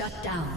Shut down.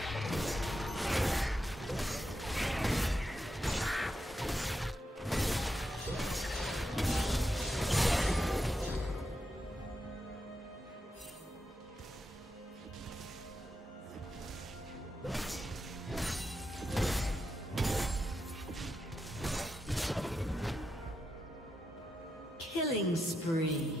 Killing spree.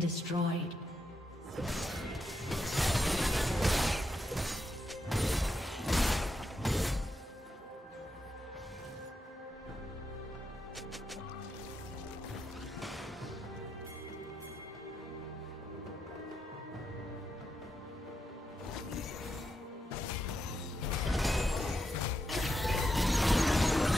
Destroyed.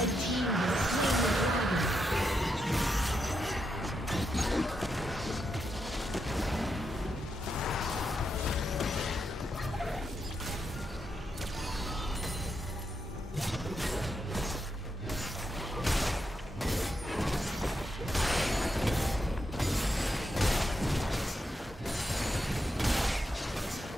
Red team.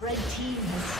Red team has